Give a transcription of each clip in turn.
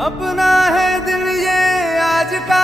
अपना है दिल ये आज का।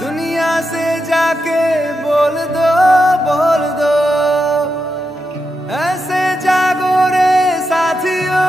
दुनिया से जाके बोल दो बोल दो। ऐसे जागो रे साथियों।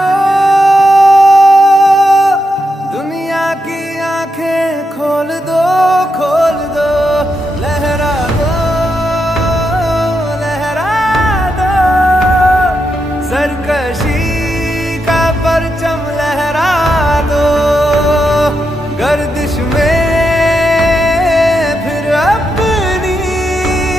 दुनिया की आँखें खोल दो।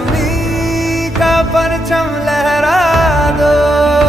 सरजमी का परचम लहरा दो।